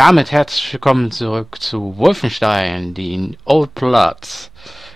damit herzlich willkommen zurück zu Wolfenstein, die Old Bloods.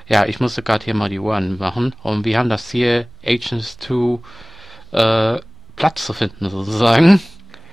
Ja, ich musste gerade hier mal die Uhren machen und wir haben das Ziel, Agents 2 äh, Platz zu finden sozusagen.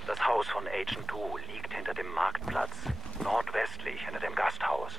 Das Haus von Agent 2 liegt hinter dem Marktplatz, nordwestlich hinter dem Gasthaus,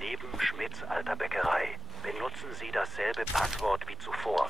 neben Schmidts alter Bäckerei. Benutzen Sie dasselbe Passwort wie zuvor.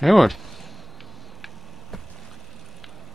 Ja gut.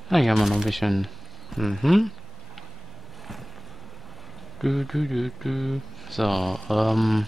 Ah, hier haben wir noch ein bisschen Mhm. Du, du, du, du. So, ähm.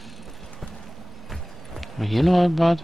Hier noch was?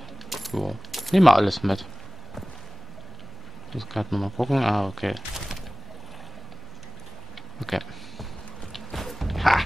So. Nehmen wir alles mit. Muss gerade nochmal gucken. Ah, okay. Okay. Ha!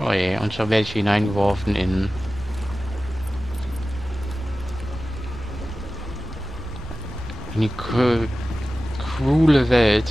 Oh je, und schon werde ich hineingeworfen in in die coole Welt.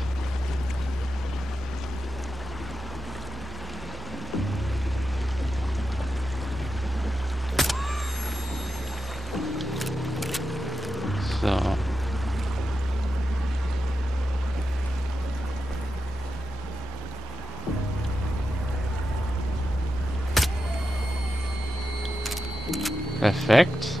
Perfekt.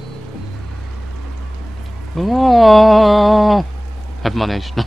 Oh, hat man nicht, ne?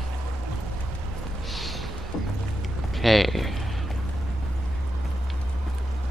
Okay.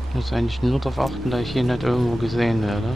Ich muss eigentlich nur darauf achten, dass ich hier nicht irgendwo gesehen werde.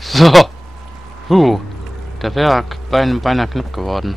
So. Huh. Der wäre beinahe knapp geworden.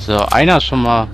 So, einer schon mal...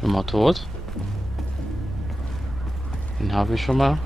Schon mal tot. Den habe ich schon mal.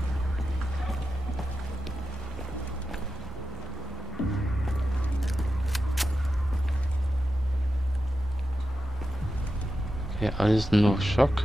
Okay, alles nur Schock.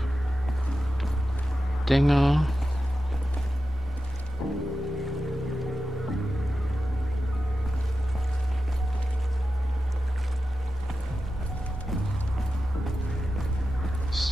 Dinger.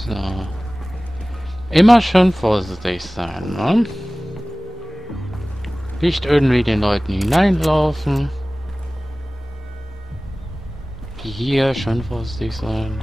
So. Immer schön vorsichtig sein, ne? Nicht irgendwie den Leuten hineinlaufen. Hier, schön vorsichtig sein.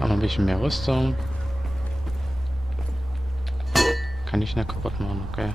Haben ein bisschen mehr Rüstung. Kann ich nicht kaputt machen, okay.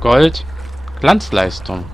Gold. Glanzleistung.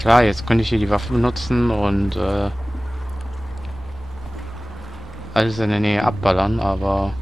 Klar, jetzt könnte ich hier die Waffe benutzen und äh, alles in der Nähe abballern, aber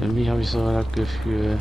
irgendwie habe ich so das Gefühl,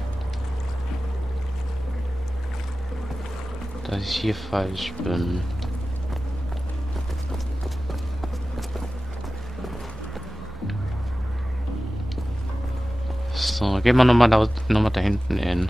dass ich hier falsch bin. So, gehen wir nochmal da, noch mal da hinten in.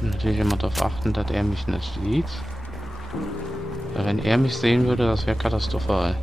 Natürlich immer darauf achten, dass er mich nicht sieht. Weil wenn er mich sehen würde, das wäre katastrophal.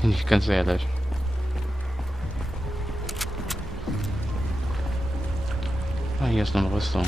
Bin ich ganz ehrlich. Ah, hier ist noch eine Rüstung.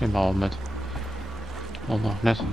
Nehmen wir auch mit. Oh, noch nicht.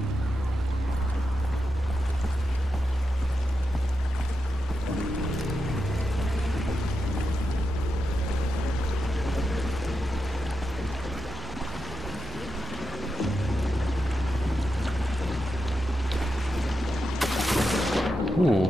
So.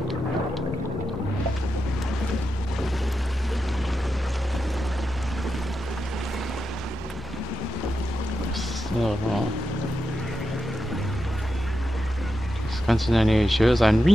Das ganz in der Nähe. Höre sein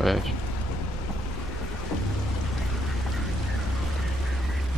äh,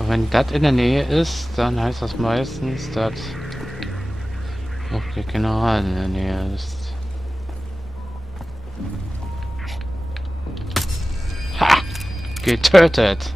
Wenn das in der Nähe ist, dann heißt das meistens, dass auch der General in der Nähe ist. Getötet!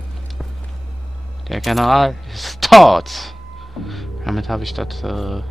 Der General ist tot! Damit habe ich das äh,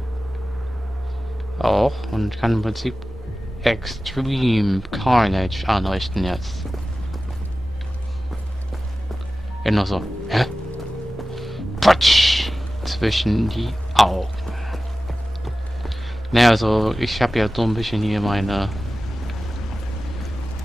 auch und kann im Prinzip Extreme Carnage anrichten jetzt. Immer so. Hä? Patsch! Zwischen die Augen. Naja, also ich habe ja so ein bisschen hier meine...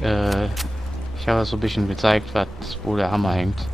Äh, ich habe so ein bisschen gezeigt, was, wo der Hammer hängt.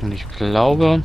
Und ich glaube...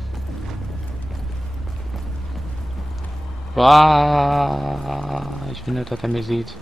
Wow, ich finde, dass er mir sieht.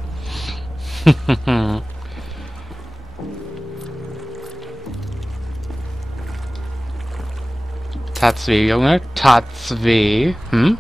Tat's weh, Junge. Tat's weh. Hm?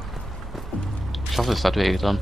Ich hoffe, es hat weh getan.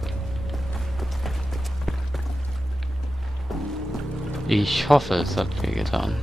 Ich hoffe, es hat weh getan.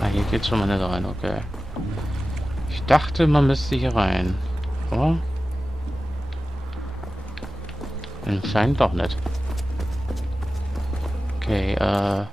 Ah, hier geht's schon mal nicht rein, okay. Ich dachte, man müsste hier rein. Aber... Scheint doch nicht. Okay, äh...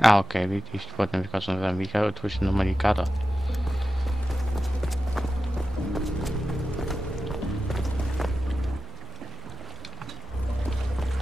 Ah, okay, ich wollte nämlich gerade schon sagen, wie tue ich nochmal die Karte?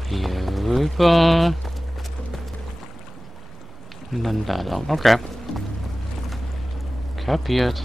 Hier rüber. Und dann da lang. Okay. Kapiert.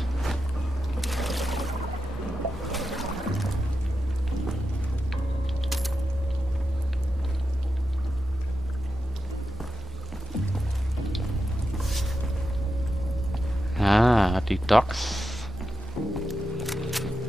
Ah, die Docks.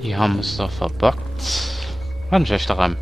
Die haben es doch verbockt. War ein schlechter Reim.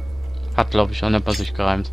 Hat, glaube ich, auch nicht bei sich gereimt.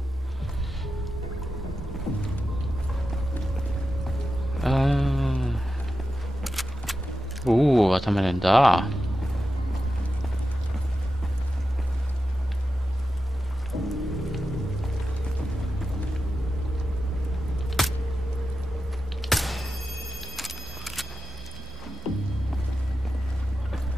Was haben wir denn da?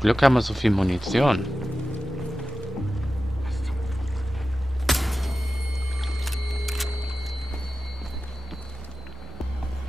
Glück haben wir so viel Munition.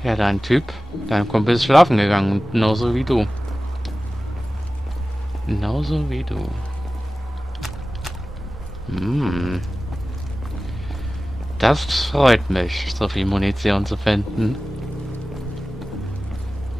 Ja, dein Typ, dein Kumpel ist schlafen gegangen, genauso wie du. Genauso wie du. Hm. Das freut mich, so viel Munition zu finden.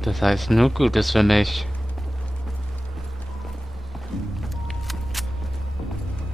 Das heißt nur Gutes für mich.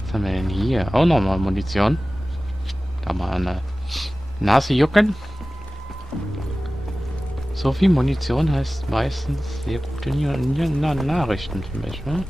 Was haben wir denn hier? Auch nochmal Munition. Da mal eine Nase jucken. So viel Munition heißt meistens sehr gute Nachrichten für mich, ne?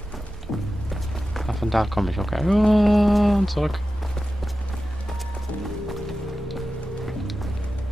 Ah, von da komme ich, okay. und zurück.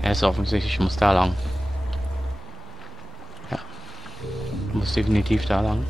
Er ist offensichtlich, ich muss da lang. Ja. Muss definitiv da lang.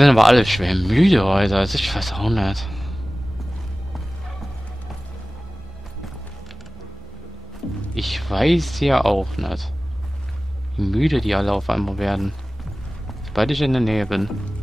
Sind aber alle schwer müde heute, also ich weiß auch nicht. Ich weiß ja auch nicht. Wie müde die alle auf einmal werden. Sobald ich in der Nähe bin.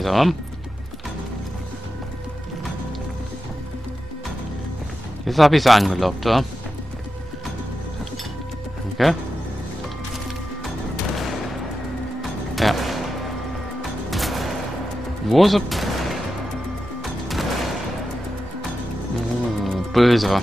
Mann. Jetzt habe ich es angelockt, oder? Okay. Ja. Wo ist er? Uh, böse.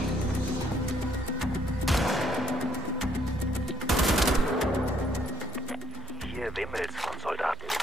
Hier wimmelt's von Soldaten.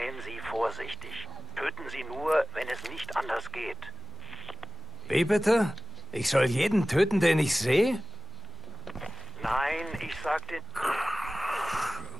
Seien Sie vorsichtig. Töten Sie nur, wenn es nicht anders geht. Wie bitte? Ich soll jeden töten, den ich sehe? Nein, ich sagte...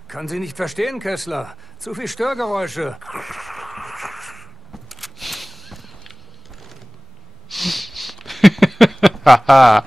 Kann Sie nicht verstehen, Kessler. Zu viel Störgeräusche. Haha.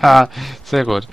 Sehr gut.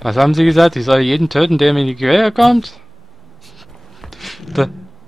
Was haben Sie gesagt? Ich soll jeden töten, der mir in die Quere kommt?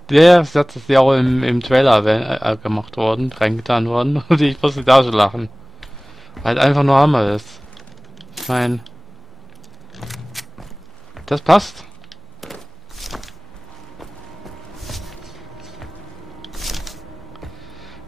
Der Satz ist ja auch im, im Trailer äh, gemacht worden, reingetan worden. Und ich musste da schon lachen. Weil einfach nur Hammer ist. Ich mein... Das passt.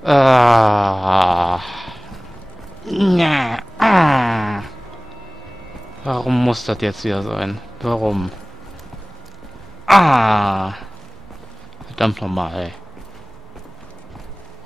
Ah. Warum muss das jetzt wieder sein? Warum? Ah. Verdammt nochmal, ey.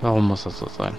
Warum muss das so sein?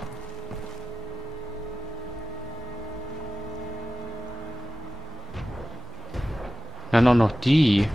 Dann auch noch die.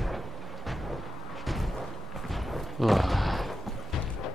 Uah.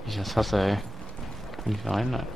Ich das hasse, ey. Kann ich rein?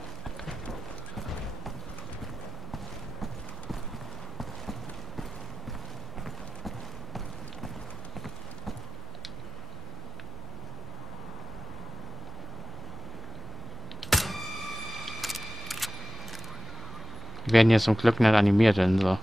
Werden jetzt zum Glück nicht animiert, denn so.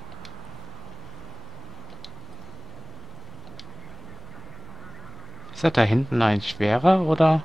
Ist das da hinten ein schwerer oder?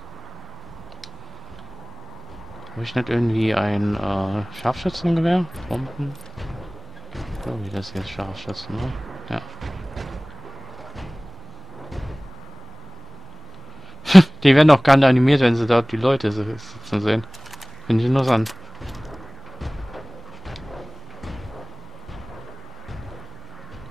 Habe ich nicht irgendwie ein äh, Scharfschützengewehr? Bomben? So wie das jetzt Scharfschützen, oder? Ja. die werden auch gar nicht animiert, wenn sie dort die Leute sitzen sehen. Finde ich interessant.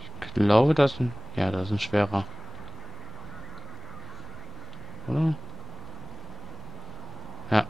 Ich glaube, das sind... Ja, das ist ein schwerer. Oder? Ja.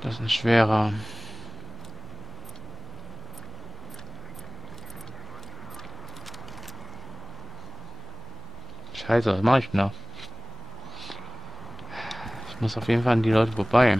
Das ist ein schwerer. Scheiße, was mache ich denn da? Ich muss auf jeden Fall an die Leute vorbei.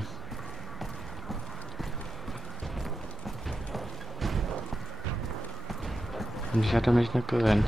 Und ich hatte mich nicht gesehen.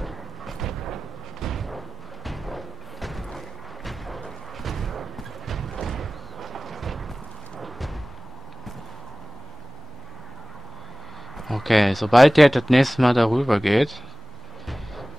Okay, sobald der das nächste Mal darüber geht,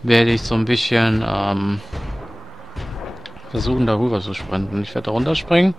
werde ich so ein bisschen ähm, versuchen darüber zu sprinten. Ich werde da runterspringen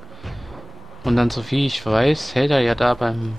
und dann so viel ich weiß, hält er ja da beim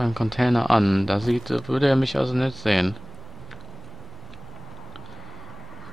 beim Container an. Da sieht, würde er mich also nicht sehen.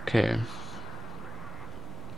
Okay.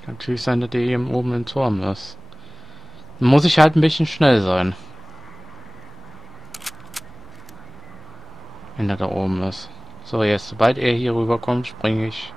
Kann natürlich sein, dass der hier oben im Turm ist. Dann muss ich halt ein bisschen schnell sein. Wenn er da oben ist. So, jetzt, sobald er hier rüber kommt, springe ich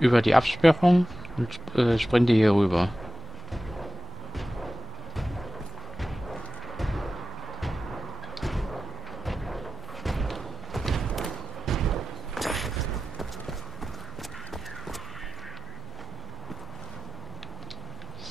über die Absperrung und äh, sprinte hier rüber.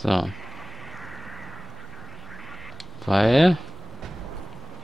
So. Weil...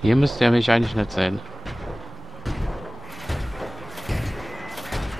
Hier müsste er mich eigentlich nicht sehen.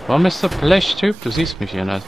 Warum ist der Blech-Typ? Du siehst mich hier nicht.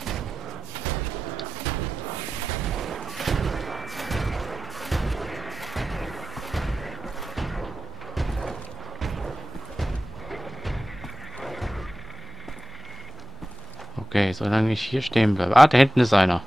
Okay, solange ich hier stehen bleibe. Ah, da hinten ist einer.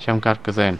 Sem kar közel.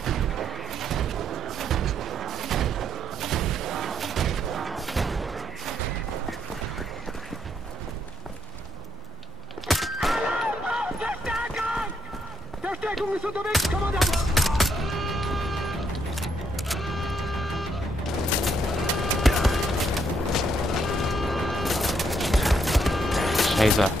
Scheiße.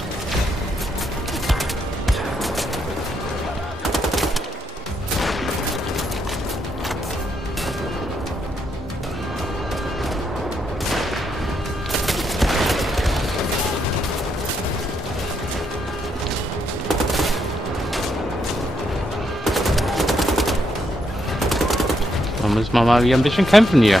Mal wieder ein bisschen kämpfen hier.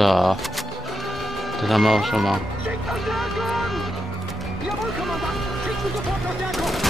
So. Das haben wir auch schon mal. Jawohl, Kommandant! Schicken sofort Verstärkung!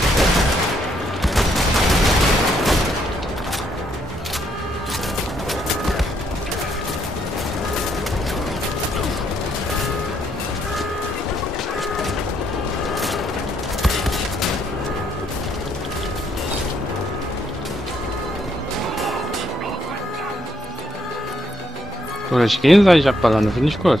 Oder ich gegenseitig abballern, das finde ich gut.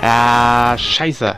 Ja, scheiße.